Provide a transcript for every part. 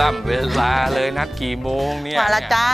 ล่ำเวลาเลยนัดกี่โมงเนี่ยมาและจ้า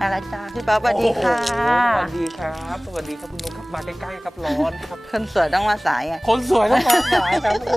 มาและจ้าพี่ป๊อปสวัสดีค่ะโอ้โหสวัสดีครับสวัสดีครับคุณนกครับมาใกล้ๆครับร้อนครับคนสวยต้องมาสายไงคนสวยต้องมาสายครับโอ้โห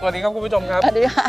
สวัสดีครับคุณผู้ชมครับสวัสดีค่ะ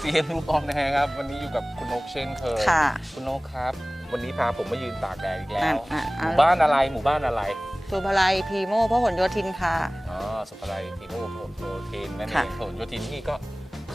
ซีเอ็นลูกออนแฮครับ วันนี้อยู่กับคุณนกเช่นเคยค่ะคุณนกครับ วันนี้พาผมมายืนตากแดดอีกแล้อะวอะหอะมู่บ้านอะไรหมู่บ้านอะไรสุภาลัยพีโมพหลโยธินค่ะอ๋อสุภาลัยพีโน่โพเทนนั่นเอค่ะงผลโยธินนี่ก็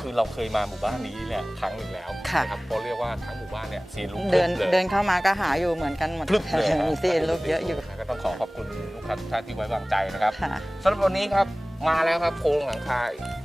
คือเราเคยมาหมู่บ้านนี้เนี่ยครั้งหนึ่งแล้วค่ะ นะครับเพราะเรียกว่าทั้งหมู่บ้านเนี่ยซีนลูกเดินพลึบเลย เดินเข้ามาก็หาอยู่เหมือนกันหมดพลึบเลยครับ มีซีนรูปเยอะอยู่ก็ต้องขอขอบคุณลูกค้าทุกท่านที่ไว้วางใจนะครับค่ะ สำหรับวันนี้ครับมาแล้วครับโครงหลังคา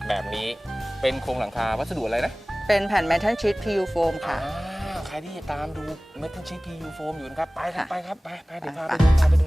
แบบนี้ เป็นโครงหลังคาวัสดุอะไรนะ เป็นแผ่นเมทัลชีตพียูโฟมค่ะ อ่าใครที่ตามดูเมทัลชีพียูโฟมอยู่นะครับ ไปครับค่ะไปครับ ไปไปเดี๋ยวพาไปไปดูพาไปดู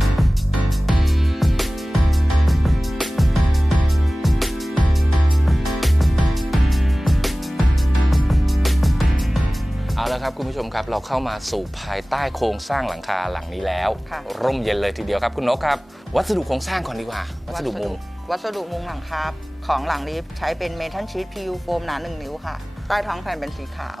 ครับคุณผู้ชมครับ เราเข้ามาสู่ภายใต้โครงสร้างหลังคาหลังนี้แล้ว ค่ะ ร่มเย็นเลยทีเดียวครับคุณนกครับ วัสดุโครงสร้างก่อนดีกว่า วัสดุมุงวัสดุมุงหลังคาของหลังนี้ใช้เป็นเมทัลชีตพียูโฟมหนาหนึ่งนิ้วค่ะ ใต้ท้องแผ่นเป็นสีขาว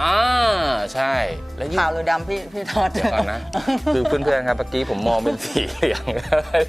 อ่าใช่แล้วยิ่งขาวหรือดำพี่พี่ทอด เดี๋ยวก่อนนะ คือเพื่อนๆครับเมื่อกี้ผมมองเป็นสีเหลือง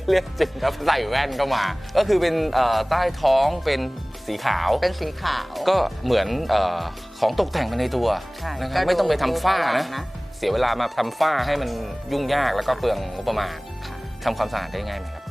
เรียกจริงครับใส่แว่นก็มา ก็คือเป็นเอ่อใต้ท้องเป็นสีขาว เป็นสีขาวก็เหมือนเอ่อของตกแต่งไปในตัวใช่นะครับก็ดูไม่ต้องไปทำฝ้าดูสว่นะงนะเสียเวลามาทำฝ้าให้มันยุ่งยากแล้วก็เปลืองงบประมาณค่ะ ทำความสะอาดได้ง่ายไหมครับ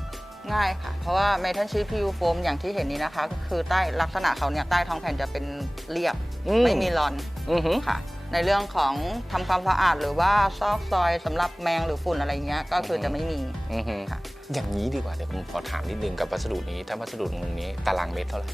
ง่ายค่ะ เพราะว่าเมทัลชีทพียูโฟมอย่างที่เห็นนี้นะคะ ก็คือใต้ลักษณะเขาเนี่ยใต้ท้องแผ่นจะเป็นเรียบ อืม ไม่มีรอนอือหือ ค่ะ ในเรื่องของทำความสะอาดหรือว่าซอกซอยสำหรับแมงหรือฝุ่นอะไรเงี้ยก็คือจะไม่มี อือหือค่ะ อย่างนี้ดีกว่าเดี๋ยวผมขอถามนิดนึงกับวัสดุนี้ถ้าวัสดุมุงนี้ตารางเมตรเท่าไหร่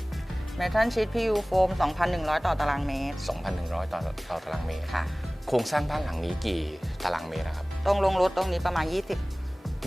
เมทัลชีทพียูโฟม 2,100 ต่อตารางเมตร2,100ต่อต่อตารางเมตร ค่ะ โครงสร้างบ้านหลังนี้กี่ตารางเมตรนะครับ ตรงลงรถตรงนี้ประมาณ 20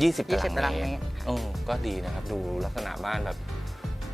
20 20ตารางเมตรโอ้ก็ดีนะครับ ดูลักษณะบ้านแบบ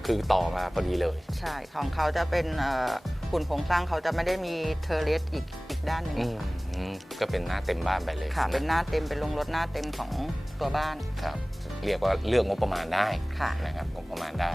คือต่อมาพอดีเลย ใช่ ของเขาจะเป็นเอ่อ หุ่นโครงสร้างเขาจะไม่ได้มีเทอร์เลสอีกอีกด้านหนึ่งอืมอืมก็เป็นหน้าเต็มบ้านไปเลยค่ะ เป็นนะหน้าเต็มเป็นลงรถหน้าเต็มของตัวบ้านครับ เรียกว่าเลือกงบประมาณได้ค่ะ นะครับงบประมาณได้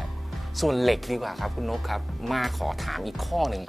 ส่วนเหล็กดีกว่าครับคุณนกครับ มาขอถามอีกข้อหนึ่ง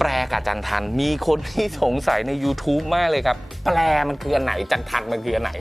แปลกับจันทัน มีคนที่สงสัยใน YouTube มากเลยครับ แปลมันคืออันไหนจันทันมันคืออันไหน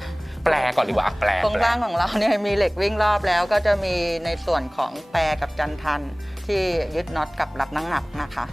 แปลก่อนดีกว่าอะแปลโครงแปลสร้างของเราเนี่ยมีเหล็กวิ่งรอบแล้วก็จะมีในส่วนของแปรกับจันทันที่ยึดน็อตกับรับน้ำหนักนะคะ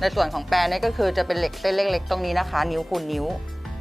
ในส่วนของแปรเนี่ยก็คือจะเป็นเหล็กเส้นเล็กๆตรงนี้นะคะ นิ้วคูณนิ้ว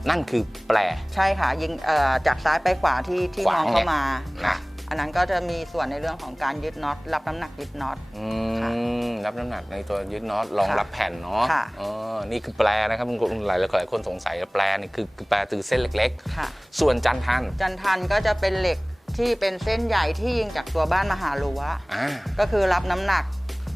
นั่นคือแปลใช่ค่ะยิงเอ่อจากซ้ายไปขวาที่ที่ขวามองเข้ามาเนี่ยค่ะอันนั้นก็จะมีส่วนในเรื่องของการยึดน็อตรับน้ำหนักยึดน็อตอืค่ะม รับน้ำหนักในตัวยึดน็อตรองค่ะรับแผ่นเนาะค่ะอ๋อนี่คือแปลนะครับบางคนหลายหลายคนสงสัยแปลนี่คือคือแปลตือเส้นเล็กค่ะ ๆ ส่วนจันทันจันทันก็จะเป็นเหล็กที่เป็นเส้นใหญ่ที่ยิงจากตัวบ้านมาหารั้วอ่าก็คือรับน้ำหนัก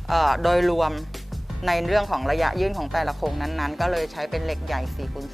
เอ่อโดยรวมในเรื่องของระยะยื่นของแต่ละโครงนั้นๆ ก็เลยใช้เป็นเหล็กใหญ่4คูณ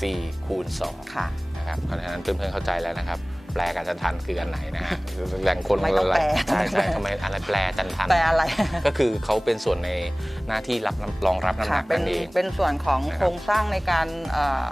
สี่คูณสอง2ค่ะนะครับเพราะฉะนั้นเพื่อนๆเข้าใจแล้วนะครับ แปลกับจันทันคืออันไหนนะฮะแหล่งคนไม่ต้องแปลใช่ใช่ทำไมอะไรแปลจันทันแต่อะไร ก็คือเขาเป็นส่วนในหน้าที่รับน้ำรองรับน้ำหค่ะนักเป็นั่นนเองเป็นส่วนของนะครับโครงสร้างในการเอ่อ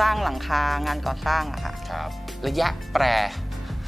สร้างหลังคางานก่อสร้างอะค่ะครับระยะแปร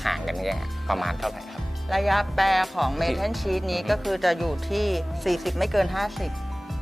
ห่างกันยังไงประมาณเท่าไหร่ครับ ระยะแปรของเมทัลชีตนี้อือฮึก็คือจะอยู่ที่ 40 ไม่เกิน 50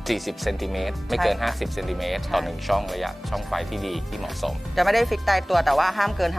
40เซนติเมตรไม่เกินใช่ค่ะ50เซนติเมตรใช่ต่อหนึ่งช่องระยะช่องไฟที่ดีที่เหมาะสม จะไม่ได้ฟิกตายตัวแต่ว่าห้ามเกิน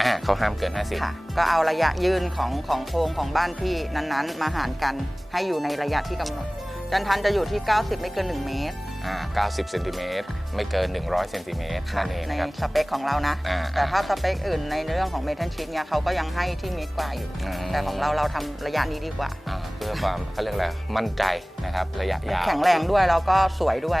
อ่าเขาห้ามเกิน 50 50ค่ะ ก็เอาระยะยื่นของของโครงของบ้านพี่นั้นๆ มาหารกันให้อยู่ในระยะที่กำหนด จันทันจะอยู่ที่ 90 ไม่เกิน 1 เมตรอ่า90เซนติเมตรไม่เกิน 100เซนติเมตรค่ะนั่นเองในนะครับ สเปคของเรานะ อ่าแต่ถ้าสเปคอื่นในเรื่องของเมทัลชีตเนี่ยเขาก็ยังให้ที่เมตรกว่าอยู่ อืม แต่ของเราเราทำระยะนี้ดีกว่า อ่าเพื่อความเขาเรียกอะไรมั่นใจนะครับระยะยาวแข็งแรงด้วยแล้วก็สวยด้วย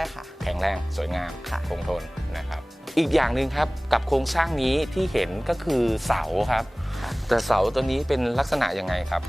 ค่ะ แข็งแรงสวยงามค่ะ คงทนนะครับ อีกอย่างหนึ่งครับกับโครงสร้างนี้ที่เห็นก็คือเสาครับค่ะแต่เสาตัวนี้เป็นลักษณะยังไงครับ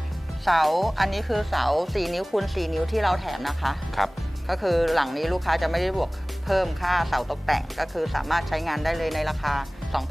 เสาอันนี้คือเสา 4 นิ้วคูณ4นิ้วที่เราแถมนะคะครับก็คือหลังนี้ลูกค้าจะไม่ได้บวกเพิ่มค่าเสาตกแต่งก็คือสามารถใช้งานได้เลยในราคา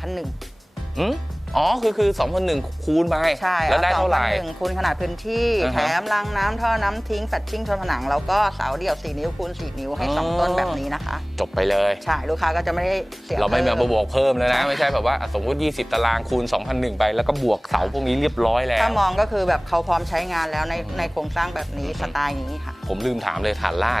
2,001อืม อ๋อคือคือ2 0 0 1คูณไปใช่แล้วได้เท่าไหร่หนึ่งคูณขนาดพื้นที่ อ่าฮะ แถมรางน้ำท่อน้ำทิ้งแฟลชชิ่งชนผนัง แล้วก็เสาเดี่ยว 4 นิ้วคูณ 4 นิ้วให้อ๋อ2ต้นแบบนี้นะคะ จบไปเลย ใช่ ลูกค้าก็จะไม่ได้เสียเราไม่มาพิ่บวกเพิ่มแล้วนะใช่ไม่ใช่แบบว่าอะสมมติ 20 ตารางคูณ 2,001 ไป แล้วก็บวกเสาพวกนี้เรียบร้อยแล้ว ถ้ามองก็คือแบบเขาพร้อมใช้งานแล้วในอืมในโครงสร้างแบบนี้อืมสไตล์นี้ค่ะ ผมลืมถามเลยฐานล่าง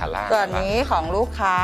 ฐานล่าง ส่วนนี้ของลูกค้า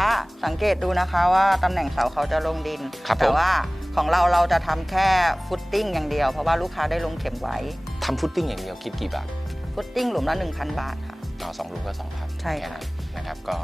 สังเกตดูนะคะว่าตำแหน่งเสาเขาจะลงดิน ครับผมแต่ว่า ของเราเราจะทำแค่ฟุตติ้งอย่างเดียว เพราะว่าลูกค้าได้ลงเข็มไว้ทำฟุตติ้งอย่างเดียวคิดกี่บาทฟุตติ้งหลุมละ1,000 บาทค่ะอ๋อสองลูกก็2,000ใช่ค่ะ แนั้นนะครับก็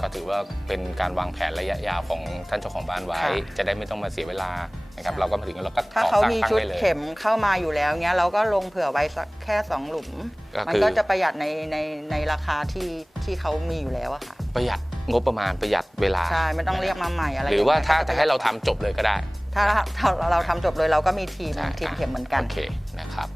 ก็ถือว่าเป็นการวางแผนระยะยาวของท่านเจ้าของบ้านไว้ ค่ะจะได้ไม่ต้องมาเสียเวลานะครับใช่เราก็มาถึงเราก็ถ้าต่อเขาสร้างมีตั้งชุดได้เลย เข็มเข้ามาอยู่แล้วเนี้ยเราก็ลงเผื่อไว้สักแค่2หลุม ก็มันคือก็จะประหยัดในในในราคาที่ที่เขามีอยู่แล้วอะค่ะ ประหยัดงบประมาณประหยัดเวลาใช่ไม่ต้องเรียกมาใหม่อะไรหรือว่าย่งถ้างี้ยจะให้เราทำจบเลยก็ได้ ถ้าถ้าเราทำจบเลยเราก็มีทีมใช่ทีมเข็มเหมือนกัน โอเคนะครับ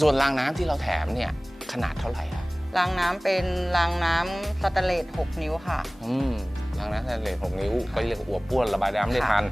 ส่วนรางน้ำที่เราแถมเนี่ยขนาดเท่าไหร่ครับรางน้ำเป็นรางน้ำสแตนเลส6 นิ้วค่ะ อืมรางน้ำสแตนเลส6 นิ้ว ก็เรียกว่าอวบป้วนระบายน้ำได้ค่ะทัน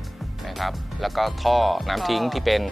นะครับ แล้วก็ท่อน้ำทิ้งท่อที่เป็น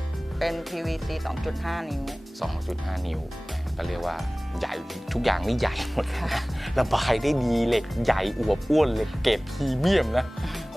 เป็น PVC 2.5 นิ้ว 2.5 นิ้วนะก็เรียกว่าใหญ่ทุกอย่างนี่ใหญ่หมดเลยนะระบายได้ดีเหล็กใหญ่อวบอ้วนเหล็กเกรดพรีเมียมนะ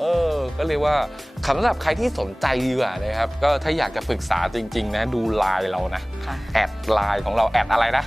เออ ก็เรียกว่าสำหรับใครที่สนใจดีกว่านะครับ ก็ถ้าอยากจะปรึกษาจริง ๆ นะ ดูไลน์เรานะค่ะ แอดไลน์ของเราแอดอะไรนะ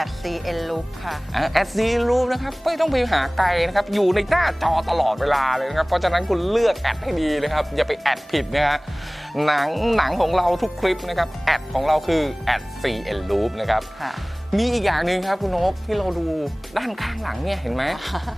at CN Loop ค่ะ แอดซีรูปนะครับไม่ต้องไปหาไกลนะครับ อยู่ในหน้าจอตลอดเวลาเลยนะครับ เพราะฉะนั้นคุณเลือกแอดให้ดีนะครับ อย่าไปแอดผิดนะฮะหนังหนังของเราทุกคลิปนะครับ แอดของเราคือแอด CN Loop นะครับ ค่ะ มีอีกอย่างหนึ่งครับคุณนกที่เราดูด้านข้างหลังเนี่ยเห็นไหม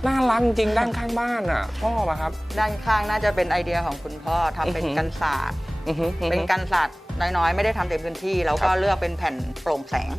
น่ารักจริงด้านข้างบ้านอะชอบอะครับ ด้านข้างน่าจะเป็นไอเดียของคุณพ่อทำเป็นอือหือกันศาสตร์อือหืออือหือเป็นกันศาสตร์น้อยๆ ไม่ได้ทำเต็มพื้นที่แล้วก็ครับเลือกเป็นแผ่นโปร่งแสง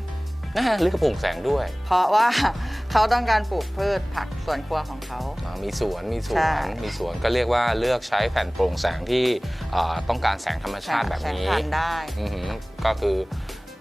นะฮะหรือกระโปรงแสงด้วย เพราะว่าเขาต้องการปลูกพืชผักสวนครัวของเขาอ่ามีสวน มีสวใช่นมีสวนก็เรียกว่าเลือกใช้แผ่นโปร่งแสงที่อ่าต้องการแสงธรรมชาติแบบนี้แสงทานได้อือหือก็คือ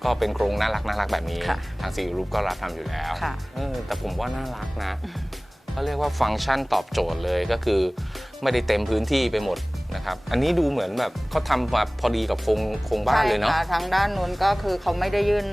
ก็เป็นโครงน่ารักน่ารักแบบนี้ ค่ะทางซีรูปก็รับทำอยู่แล้วค่ะ เออแต่ผมว่าน่ารักนะ ก็เรียกว่าฟังก์ชันตอบโจทย์เลยก็คือ ไม่ได้เต็มพื้นที่ไปหมดนะครับ อันนี้ดูเหมือนแบบเขาทำมาพอดีกับโครงโครงบ้านเลยเนาะ ใช่ค่ะทางด้านนู้นก็คือเขาไม่ได้ยื่น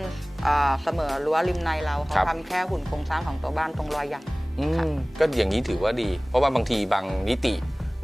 อ่าเสมอรั้วริมในเราครัเขาบทำแค่หุ่นโครงสร้างของตัวบ้านตรงรอยหยักอืมค่ะก็อย่างนี้ถือว่าดี เพราะว่าบางทีบางนิติ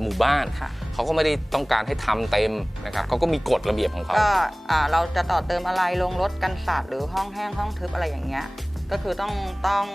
หมู่บ้าน ค่ะ เขาก็ไม่ได้ต้องการให้ทำเต็มนะครับเขาก็มีกฎระเบียบของเขาก็เราจะต่อเติมอะไรลงรถกันศาสตร์หรือห้องแห้งห้องทึบอะไรอย่างเงี้ย ก็คือต้องต้อง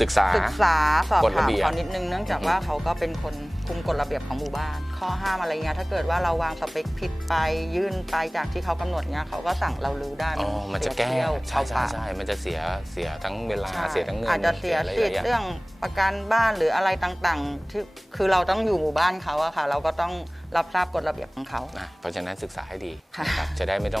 ศึกษาศึกษาสอบกฎระถามเบียบ เขานิดนึงเนื่องจากอือฮึว่าเขาก็เป็นคนคุมกฎระเบียบของหมู่บ้าน ข้อห้ามอะไรเงี้ยถ้าเกิดว่าเราวางสเปคผิดไปยื่นไปจากที่เขากำหนดเงี้ยเขาก็สั่งเราลื้อได้อ๋อมันจะแก้เสียเที่ยวใช่ใช่เปล่าใช่มันจะเสียเสียทั้งเวลาใช่เสียทั้งเงินอาจจะเสียหลาสิทธิ์อย่าง เรื่องประกันบ้านหรืออะไรต่างๆ ที่คือเราต้องอยู่หมู่บ้านเขาอะค่ะ เราก็ต้องรับทราบกฎระเบียบของเขา นะเพราะฉะนั้นศึกษาให้ดีค่ะ นะครับจะได้ไม่ต้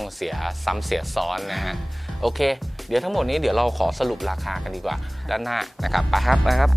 องเสียซ้ำเสียซ้อนนะฮะโอเค เดี๋ยวทั้งหมดนี้เดี๋ยวเราขอสรุปราคากันดีกว่า ด้านหน้านะครับไปครับนะครับ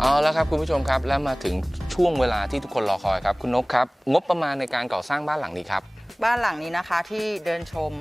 เอาแล้วครับคุณผู้ชมครับ แล้วมาถึงช่วงเวลาที่ทุกคนรอคอยครับ คุณนกครับ งบประมาณในการก่อสร้างบ้านหลังนี้ครับ บ้านหลังนี้นะคะที่เดินชม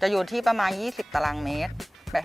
จะอยู่ที่ประมาณ 20 ตารางเมตร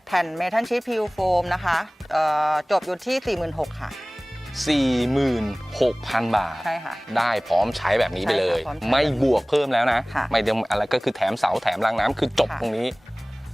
แผ่นเมทัลชีทพิวโฟมนะคะเอ่อจบอยู่ที่ 46,000ค่ะ 46,000 บาท ใช่ค่ะ ได้พร้อมใช้แบบนี้ไปเลย ใช่ค่ะพร้อมใช้ไม่บวกเพิ่มแล้วนะ ค่ะ ไม่เดิมอะไรก็คือแถมเสาแถมรางน้ำคือจบค่ะตรงนี้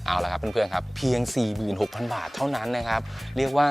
เอาละครับเพื่อนๆครับ เพียง 46,000 บาทเท่านั้นนะครับ เรียกว่า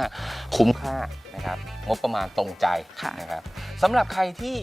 คุ้มค่านะครับ งบประมาณตรงใจค่ะ นะครับสำหรับใครที่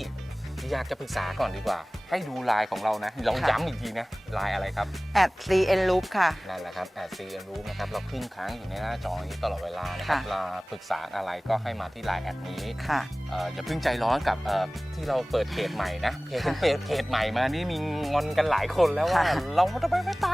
อยากจะปรึกษาก่อนดีกว่า ให้ดูไลน์ของเรานะ เราค่ะย้ำอีกทีนะไลน์อะไรครับ at CN Loop ค่ะ นั่นแหละครับแอดซีรู้นะครับ เราขึ้นค้างอยู่ในหน้าจออย่างนี้ตลอดเวลานะครับค่ะ เราปรึกษาอะไรก็ให้มาที่ไลน์แอดนี้ค่ะ เอ่ออย่าเพิ่งใจร้อนกับเอ่อที่เราเปิดเพจใหม่นะเพจค่ะเปิดเพจใหม่มานี่มีงอนกันหลายคนแล้วว่า ค่ะ เราทำไมไม่ไป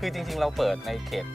คือจริง ๆ เราเปิดในเขต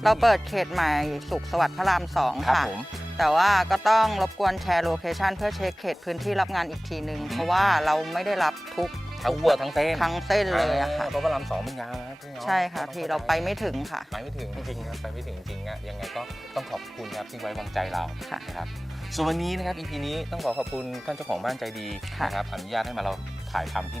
เราเปิดเขตใหม่สุขสวัสดิ์พระรามสองครับค่ะ ผม แต่ว่าก็ต้องรบกวนแชร์โลเคชันเพื่อเช็คเขตพื้นที่รับงานอีกทีหนึ่งอืมเพราะว่าเราไม่ได้รับทุก ทั้งวัวทั้งเส้นทั้งเส้นเลยอะค่ะ เพราะว่าลำสองมันยาวนะพี่น้องใช่ค่ะต้องพี่ข้ใจเราไปไม่ถึงค่ะ ไปไม่ถึงจริงๆครับไปไม่ถึงจริงๆอะยังไงก็ต้องขอบคุณครับที่ไว้วางใจเราค่ะ นะครับส่วนวันนี้นะครับ EP นี้ต้องขอขอบคุณท่านเจ้าของบ้านใจดีค่ะ นะครับอนุญาตให้มาเราถ่ายทำที่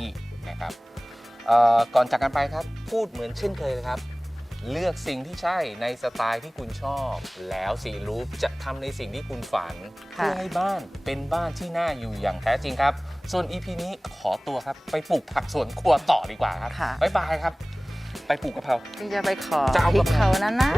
นี่นะครับเอ่อก่อนจากกันไปครับพูดเหมือนเช่นเคยเลยครับ เลือกสิ่งที่ใช่ในสไตล์ที่คุณชอบ แล้วสีรูปจะทำในสิ่งที่คุณฝัน ค่ะ เพื่อให้บ้านเป็นบ้านที่น่าอยู่อย่างแท้จริงครับ ส่วน EP นี้ขอตัวครับ ไปปลูกผักสวนครัวต่อดีกว่าครับค่ะ บ๊ายบายครับ ไปปลูกกะเพรา ที่จะไปขอจะเอาพริกะกเพราเขานั้นนะ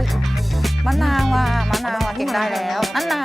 มะนาวว่ะมะนาวว่ะเก็บได้แล้วนั่นนะ